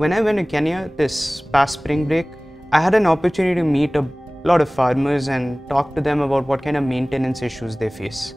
When I went to Kenya this past spring break, I had an opportunity to meet a lot of farmers and talk to them about what kind of maintenance issues they face.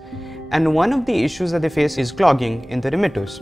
And one of the issues that they face is clogging in the emitters.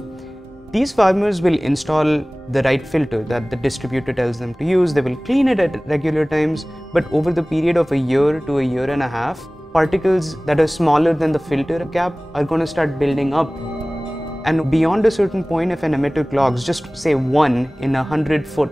These farmers will install the right filter that the distributor tells them to use. They will clean it at regular times, but over the period of a year to a year and a half, particles that are smaller than the filter cap are going to start building up. And beyond a certain point, if an emitter clogs, just say one in a hundred foot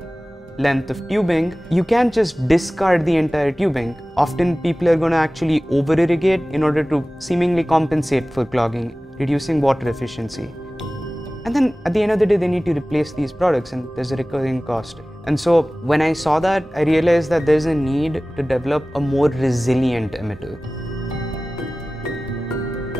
length of tubing, you can't just discard the entire tubing. Often people are going to actually over irrigate in order to seemingly compensate for clogging, reducing water efficiency. And then at the end of the day, they need to replace these products and there's a recurring cost. And so when I saw that, I realized that there's a need to develop a more resilient emitter.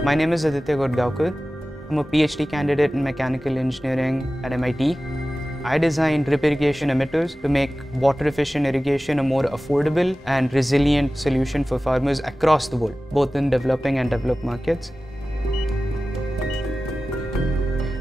My name is Aditya Ghodgaonkar. I'm a PhD candidate in mechanical engineering at MIT. I designed drip irrigation emitters to make water efficient irrigation a more affordable and resilient solution for farmers across the world, both in developing and developed markets.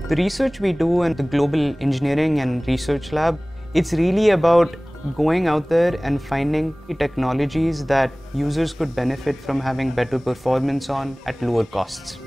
The research we do in the Global Engineering and Research Lab, it's really about going out there and finding technologies that users could benefit from having better performance on at lower costs.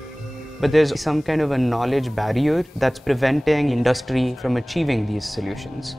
But there's some kind of a knowledge barrier that's preventing industry from achieving these solutions.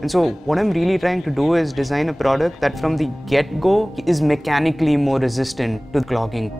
And so what I'm really trying to do is design a product that from the get-go is mechanically more resistant to clogging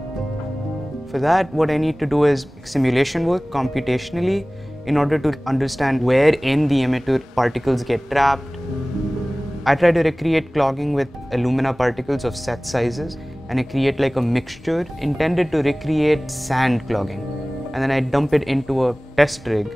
for that, what I need to do is simulation work computationally in order to understand where in the emitter particles get trapped. I try to recreate clogging with alumina particles of set sizes and I create like a mixture intended to recreate sand clogging. And then I dump it into a test rig.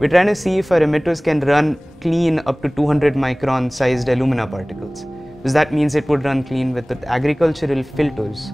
We're trying to see if our emitters can run clean up to 200 micron sized alumina particles. Because that means it would run clean with the agricultural filters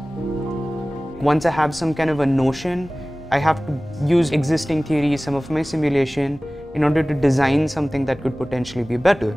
once I have some kind of a notion, I have to use existing theories, some of my simulation, in order to design something that could potentially be better.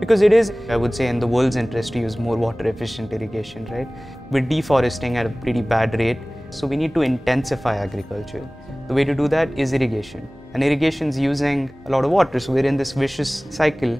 Because it is, I would say, in the world's interest to use more water efficient irrigation, right? We're deforesting at a pretty bad rate, so we need to intensify agriculture. The way to do that is irrigation. And irrigation is using a lot of water, so we're in this vicious cycle.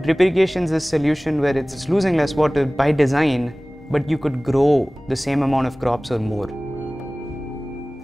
Drip irrigation is a solution where it's losing less water by design, but you could grow the same amount of crops or more.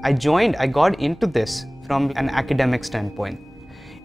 I joined, I got into this from an academic standpoint.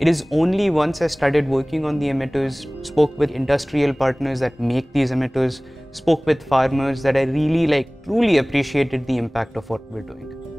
It is only once I started working on the emitters, spoke with industrial partners that make these emitters, spoke with farmers that I really like truly appreciated the impact of what we're doing.